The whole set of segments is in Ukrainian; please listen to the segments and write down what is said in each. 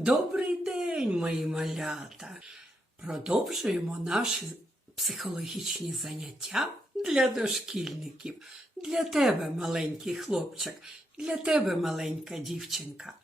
Добрий день, мої малята! Продовжуємо наші психологічні заняття для дошкільників. Для тебе, маленький хлопчик, для тебе, маленька дівчинка.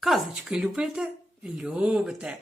Казочки любите? Любите.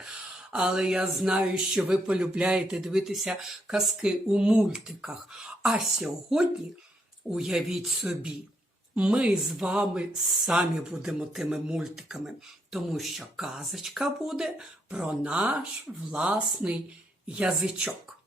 Але я знаю, що ви полюбляєте дивитися казки у мультиках. А сьогодні, уявіть собі, ми з вами самі будемо тими мультиками, тому що казочка буде про наш власний язичок.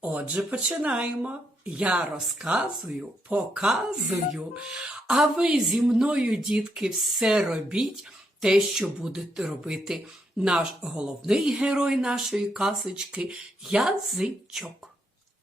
Отже, починаємо. Я розказую, показую, а ви зі мною, дітки, все робіть те, що буде робити наш головний герой нашої казочки язичок.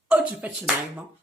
Отже, починаємо.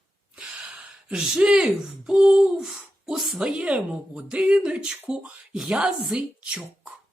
Жив був у своєму будиночку язичок.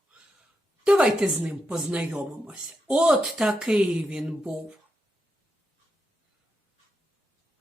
Давайте з ним познайомимося. От такий він був.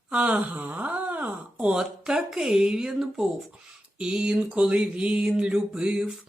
Ага, от такий він був. Інколи він любив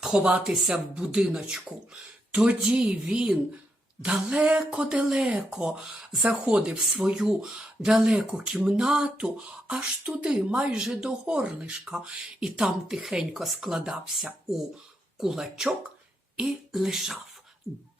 ховатися в будиночку. Тоді він далеко-далеко заходив свою далеку кімнату, аж туди, майже до горлишка, і там тихенько складався у кулачок і лежав.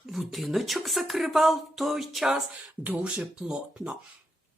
Будиночок закривав в той час дуже плотно.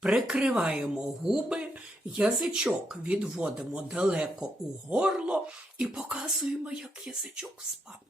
Прикриваємо губи, язичок відводимо далеко у горло і показуємо, як язичок спав.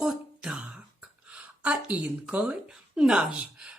Отак. А інколи наш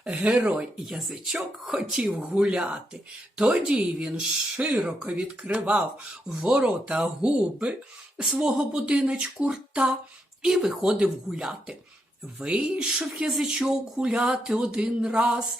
герой язичок хотів гуляти. Тоді він широко відкривав ворота губи свого будиночку рта і виходив гуляти. Вийшов язичок гуляти один раз,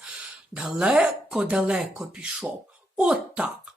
далеко-далеко пішов. Отак.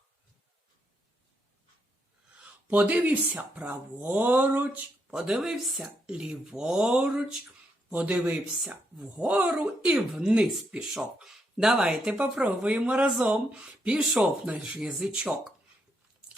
Подивився праворуч, подивився ліворуч, подивився вгору і вниз пішов. Давайте попробуємо разом. Пішов наш язичок.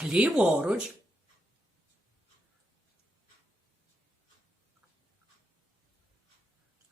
Ліворуч.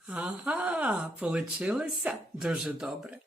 Ага, получилося дуже добре.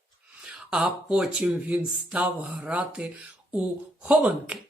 А потім він став грати у хованки.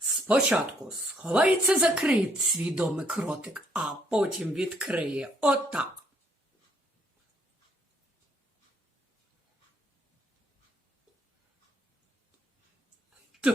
Спочатку сховається, закриє свідомий кротик, ротик, а потім відкриє отак.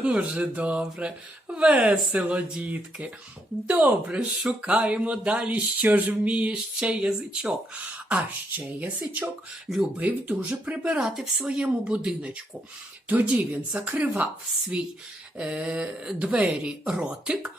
Дуже добре, весело, дітки. Добре, шукаємо далі, що ж вміє ще язичок. А ще язичок любив дуже прибирати в своєму будиночку. Тоді він закривав свій е, двері ротик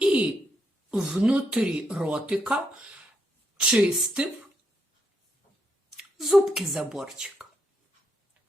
і внутрі ротика чистив зубки заборчик.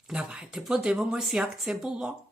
Давайте подивимось, як це було.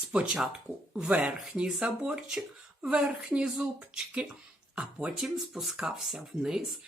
Спочатку верхній заборчик, верхні зубчики, а потім спускався вниз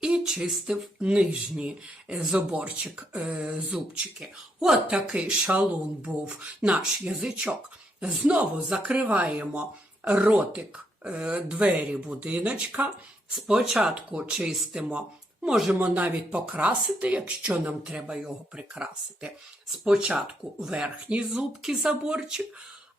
і чистив нижні е, заборчик, е, зубчики. От такий шалун був наш язичок. Знову закриваємо ротик е, двері будиночка. Спочатку чистимо. Можемо навіть покрасити, якщо нам треба його прикрасити. Спочатку верхні зубки заборчик,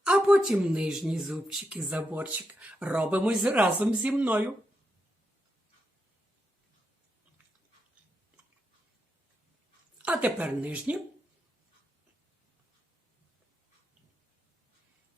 а потім нижні зубчики заборчик. Робимо разом зі мною. А тепер нижні.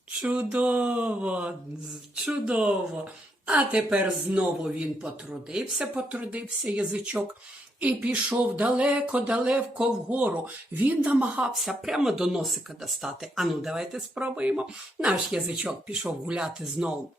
Чудово, чудово. А тепер знову він потрудився, потрудився язичок і пішов далеко-далеко вгору. Він намагався прямо до носика достати. Ану, давайте спробуємо. Наш язичок пішов гуляти знову.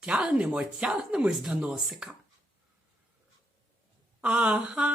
Тягнемо, тягнемось до носика. Ага.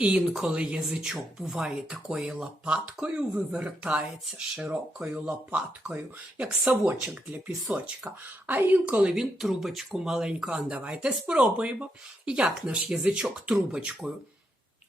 Інколи язичок буває такою лопаткою, вивертається широкою лопаткою, як совочок для пісочка. А інколи він трубочку маленьку. А давайте спробуємо, як наш язичок трубочкою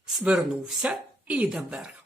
свернувся і йде вверх.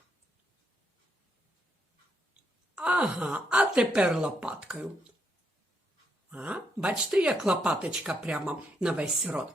Ага, а тепер лопаткою. А, бачите, як лопаточка прямо на весь рот.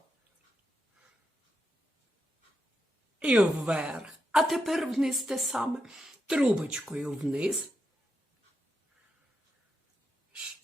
І вверх. А тепер вниз те саме. Трубочкою вниз.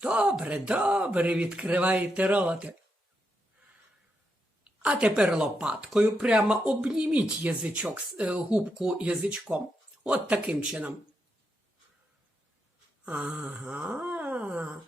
Добре, добре, відкриваєте роти. А тепер лопаткою прямо обніміть язичок, е, губку язичком. От таким чином. Ага.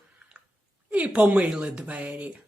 І помили двері.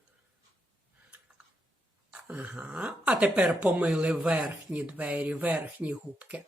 Ага. А тепер помили верхні двері, верхні губки.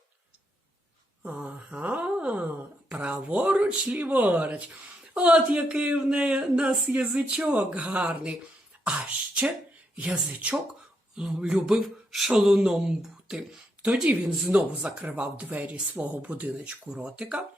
Ага, праворуч, ліворуч. От який в неї нас язичок гарний. А ще язичок любив шалуном бути. Тоді він знову закривав двері свого будиночку ротика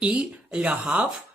і лягав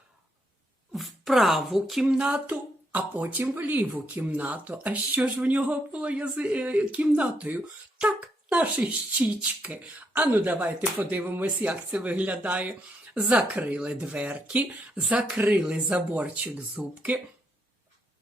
в праву кімнату, а потім в ліву кімнату. А що ж в нього було е, кімнатою? Так, наші щічки. Ану, давайте подивимось, як це виглядає. Закрили дверки, закрили заборчик зубки.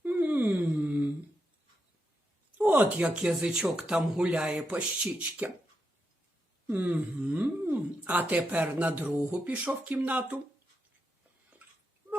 м От як язичок там гуляє по щічки. Угу. А тепер на другу пішов кімнату.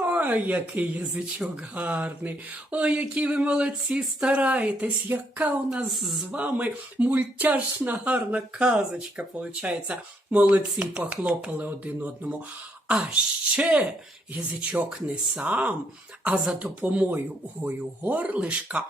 Ой, який язичок гарний. Ой, які ви молодці стараєтесь, яка у нас з вами мультяшна гарна казочка, получається. Молодці похлопали один одному. А ще язичок не сам, а за допомогою гою горлишка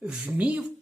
вмів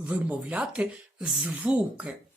вимовляти звуки.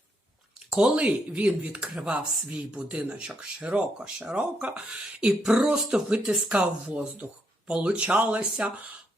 Коли він відкривав свій будиночок широко-широко і просто витискав воздух, получалося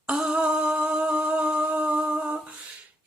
а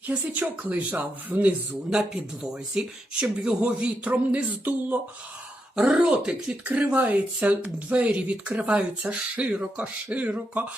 Язичок лежав внизу на підлозі, щоб його вітром не здуло. Ротик відкривається, двері відкриваються широко-широко,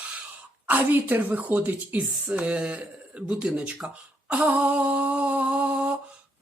а вітер виходить із е, будиночка. А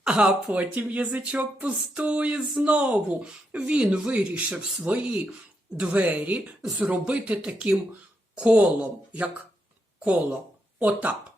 а потім язичок пустує знову. Він вирішив свої двері зробити таким колом, як коло. Отак.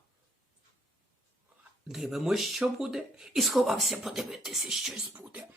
Дивимось, що буде. І сховався подивитися, щось буде.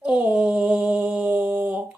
О,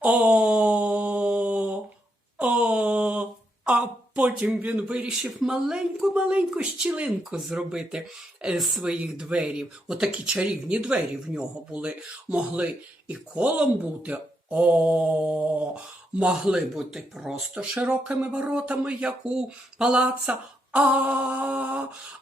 о, о. А потім він вирішив маленьку-маленьку щілинку зробити е, своїх дверів. Отакі чарівні двері в нього були. Могли і колом бути. О, могли бути просто широкими воротами, як у палаца. А,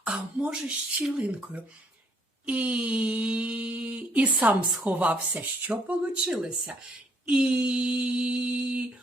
а може, щілинкою. І, і сам сховався. Що получилося? І.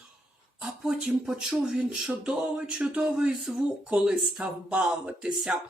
А потім почув він чудовий, чудовий звук, коли став бавитися.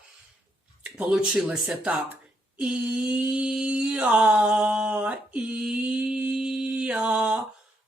Получилося так. І а, і а.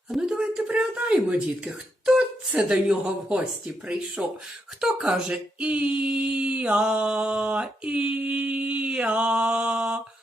Ну давайте пригадаємо, дітки, хто це до нього в гості прийшов? Хто каже і а, і а.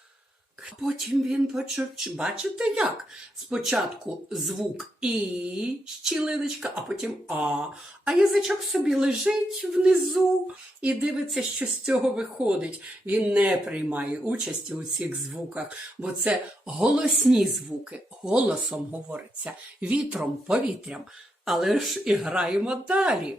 Потім він почув, бачите як? Спочатку звук І, щілиночка, а потім А. А язичок собі лежить внизу і дивиться, що з цього виходить. Він не приймає участі у цих звуках, бо це голосні звуки, голосом говориться, вітром, повітрям. Але ж і граємо далі.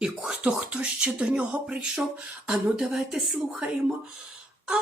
І хто хто ще до нього прийшов? Ану, давайте слухаємо. А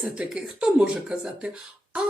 це такий? Хто може казати? А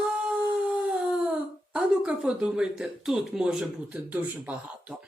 а ну-ка подумайте, тут може бути дуже багато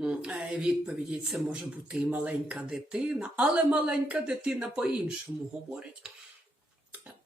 е, відповідей. Це може бути і маленька дитина, але маленька дитина по-іншому говорить.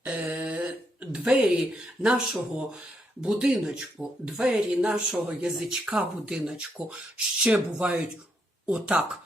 Е, Двері нашого будиночку, двері нашого язичка будиночку ще бувають отак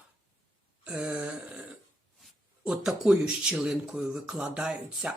от такою щілинкою викладаються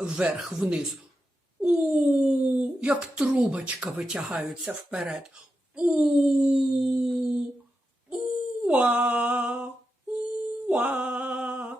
вверх-вниз. У, як трубочка витягаються вперед. У, уа, уа,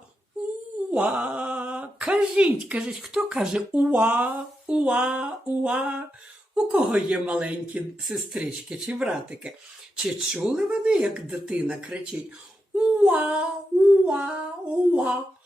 уа. Кажіть, кажіть, хто каже уа, уа, уа? У кого є маленькі сестрички чи братики? Чи чули вони, як дитина кричить Уа, уа, уа?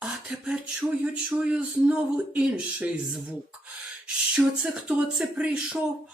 А тепер чую, чую знову інший звук. Що це хто це прийшов?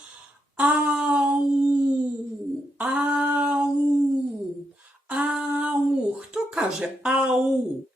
Ау, ау, ау. Хто каже ау?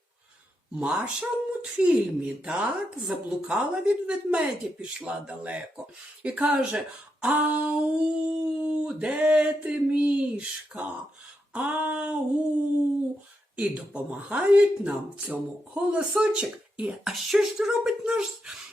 Маша в мультфільмі, так, заблукала від ведмедя, пішла далеко і каже: Ау, де ти мішка? Ау. І допомагають нам в цьому голосочок. І, а що ж робить наш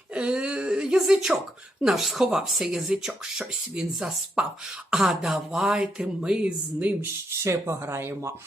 е, язичок? Наш сховався язичок, щось він заспав. А давайте ми з ним ще пограємо.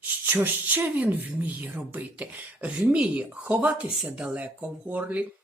Що ще він вміє робити? Вміє ховатися далеко в горлі.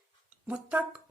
От так.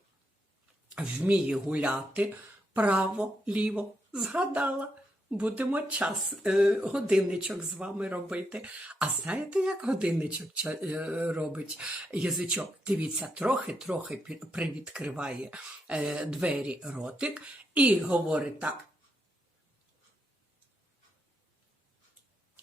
Вміє гуляти право, ліво. Згадала. Будемо час, е, годинничок з вами робити. А знаєте, як годинничок е, робить язичок? Дивіться, трохи-трохи привідкриває е, двері ротик і говорить так.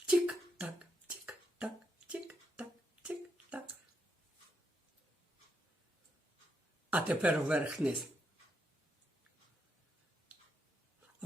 Тік-так, тік-так, тік-так, тік-так. А тепер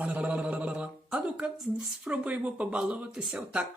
ну-ка, спробуємо побалуватися отак.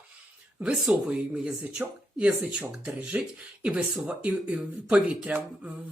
Висовуємо язичок, язичок дрижить, і, висува, і, і повітря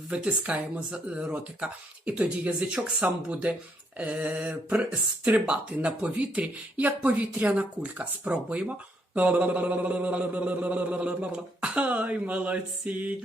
витискаємо з е, ротика. І тоді язичок сам буде е, стрибати на повітрі, як повітряна кулька. Спробуємо. Ай, молодці!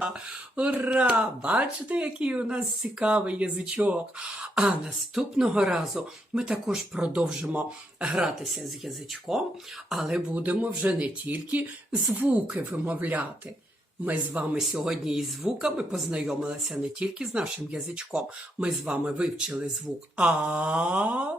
Ура! Бачите, який у нас цікавий язичок. А наступного разу ми також продовжимо гратися з язичком, але будемо вже не тільки звуки вимовляти. Ми з вами сьогодні із звуками познайомилися не тільки з нашим язичком. Ми з вами вивчили звук А,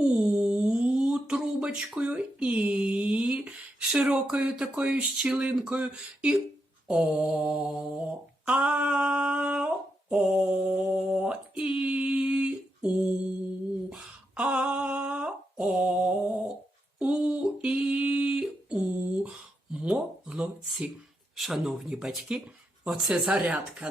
У трубочкою, І широкою такою щілинкою, і О, А, О, І, У, А, О, У, І, У. Молодці. Шановні батьки, оце зарядка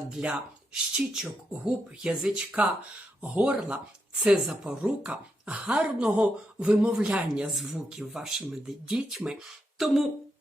для щічок, губ, язичка, горла. Це запорука гарного вимовляння звуків вашими дітьми. Тому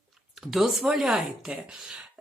дозволяйте,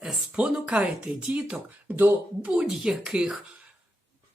е, спонукайте діток до будь-яких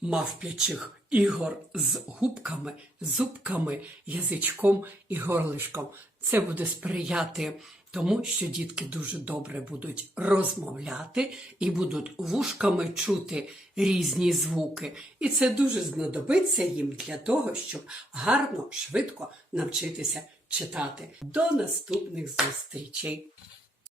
мавпячих ігор з губками, зубками, язичком і горлишком. Це буде сприяти тому, що дітки дуже добре будуть розмовляти і будуть вушками чути різні звуки. І це дуже знадобиться їм для того, щоб гарно, швидко навчитися читати. До наступних зустрічей!